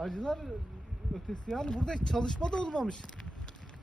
acılar ötesi yani burada hiç çalışma da olmamış.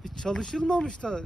Hiç çalışılmamış da e,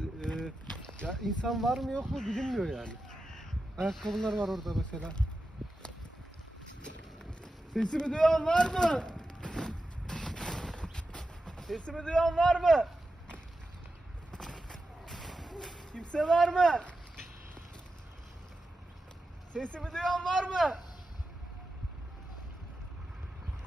ya insan var mı yok mu bilinmiyor yani. Ayakkabılar var orada mesela. Sesimi duyan var mı? Sesimi duyan var mı? Kimse var mı? Sesimi duyan var mı?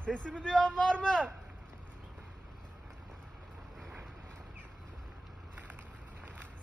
Sesimi duyan var mı?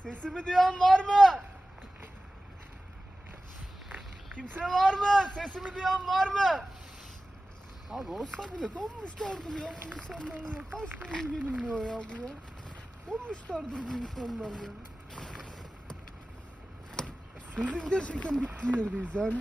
Sesimi duyan var mı? Kimse var mı? Sesimi duyan var mı? Abi olsa bile donmuşlardır ya bu insanlar ya. Kaç gün gelinmiyor ya buraya. Donmuşlardır bu insanlar ya. Sözün gerçekten bittiği yerdeyiz yani.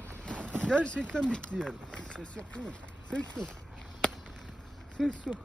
Gerçekten bittiği yerde. Ses yok değil mi? Ses yok. Ses yok.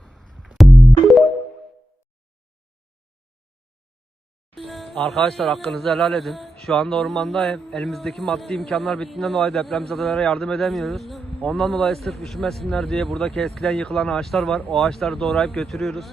Arkadaşlar hakkınızı helal edin. Şu anda ormandayım. Elimizdeki maddi imkanlar bittiğinden dolayı depremzedelere yardım edemiyoruz. Ondan dolayı sırf üşümesinler diye buradaki eskiden yıkılan ağaçlar var. O ağaçları doğrayıp götürüyoruz.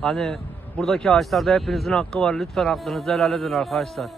Hani buradaki ağaçlarda hepinizin hakkı var. Lütfen hakkınızı helal edin arkadaşlar.